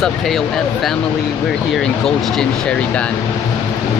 What's up KOF family? We're here in Gold's Gym Sheridan.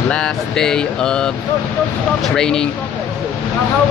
Last day of training.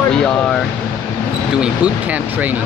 We are doing boot camp training.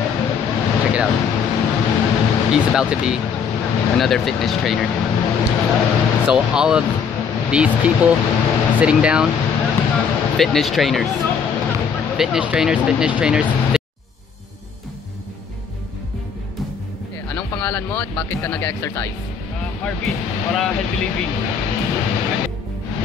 Check it out. He's about to be another fitness trainer. So all of these people sitting down, fitness trainers. Fitness trainers, fitness trainers. Eh, Anong pangalan mo at bakit ka nag-exercise? Harvey, para healthy living.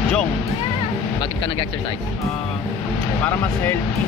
Jong, Bakit ka nag-exercise? uh, para mas healthy.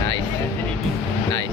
Nice, Healthy living. nice.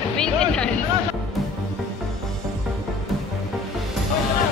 for maintenance.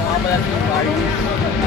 Mga pala si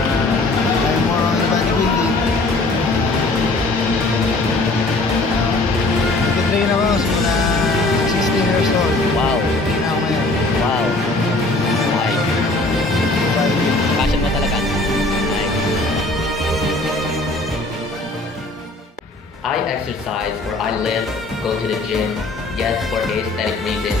exercise or I live, go to the gym, yes, for aesthetic reasons.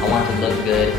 I want to look good.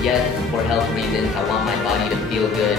Yes, for health reasons, I want my body to feel good.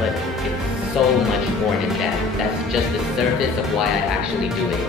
But it's so much more than that. That's just the surface of why I actually do it.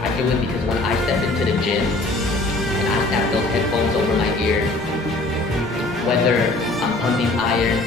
I do it because when I step into the gym and I snap those headphones over my ears, whether I'm pumping iron,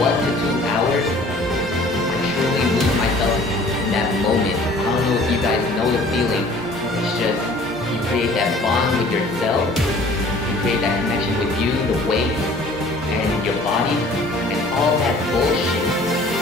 one to two hours, I truly lose myself in that moment. I don't know if you guys know the feeling. It's just you create that bond with yourself, you create that connection with you, the weight, and your body, and all that bullshit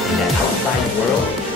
in the outside world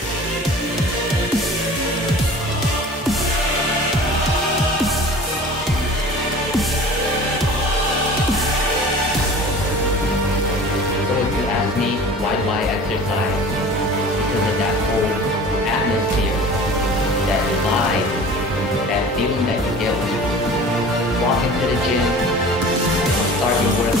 you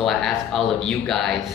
So I ask all of you guys,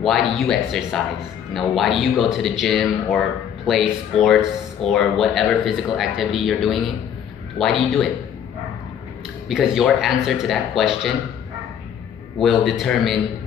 why do you exercise? You know, why do you go to the gym or play sports or whatever physical activity you're doing? Why do you do it? Because your answer to that question will determine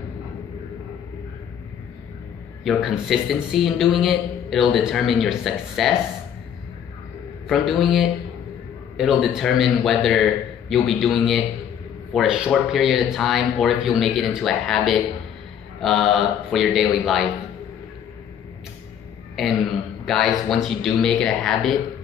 your consistency in doing it. It'll determine your success from doing it. It'll determine whether you'll be doing it for a short period of time or if you'll make it into a habit uh, for your daily life. And guys, once you do make it a habit,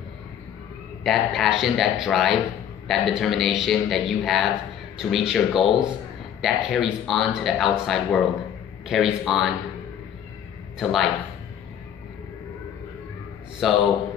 that passion, that drive, that determination that you have to reach your goals, that carries on to the outside world, carries on to life. So,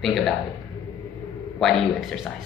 think about it. Why do you exercise?